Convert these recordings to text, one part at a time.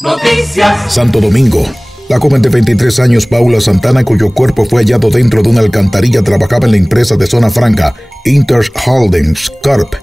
Noticias. Santo Domingo. La joven de 23 años, Paula Santana, cuyo cuerpo fue hallado dentro de una alcantarilla, trabajaba en la empresa de zona franca Inter Holdings Corp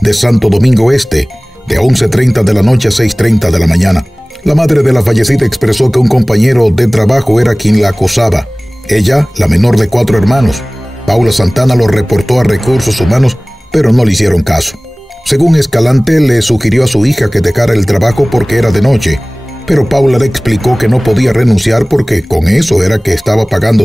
de Santo Domingo Este, de 11.30 de la noche a 6.30 de la mañana. La madre de la fallecida expresó que un compañero de trabajo era quien la acosaba. Ella, la menor de cuatro hermanos. Paula Santana lo reportó a recursos humanos, pero no le hicieron caso. Según Escalante, le sugirió a su hija que dejara el trabajo porque era de noche, pero Paula le explicó que no podía renunciar porque con eso era que estaba pagando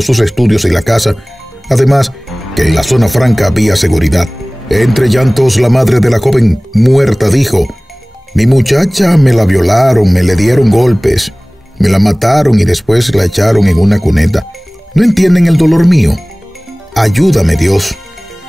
sus estudios y la casa, además que en la zona franca había seguridad. Entre llantos, la madre de la joven muerta dijo, mi muchacha me la violaron, me le dieron golpes, me la mataron y después la echaron en una cuneta. ¿No entienden el dolor mío? Ayúdame Dios.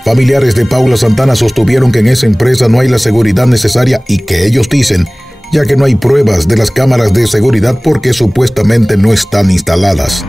Familiares de Paula Santana sostuvieron que en esa empresa no hay la seguridad necesaria y que ellos dicen, ya que no hay pruebas de las cámaras de seguridad porque supuestamente no están instaladas.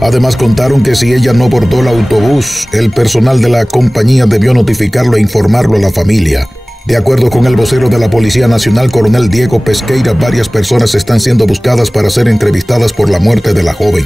Además contaron que si ella no bordó el autobús, el personal de la compañía debió notificarlo e informarlo a la familia. De acuerdo con el vocero de la Policía Nacional, coronel Diego Pesqueira, varias personas están siendo buscadas para ser entrevistadas por la muerte de la joven.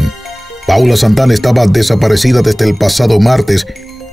Paula Santana estaba desaparecida desde el pasado martes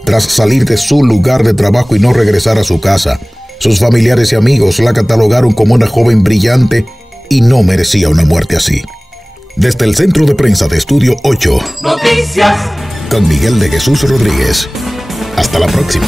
tras salir de su lugar de trabajo y no regresar a su casa. Sus familiares y amigos la catalogaron como una joven brillante y no merecía una muerte así. Desde el Centro de Prensa de Estudio 8. Noticias. Con Miguel de Jesús Rodríguez. Hasta la próxima.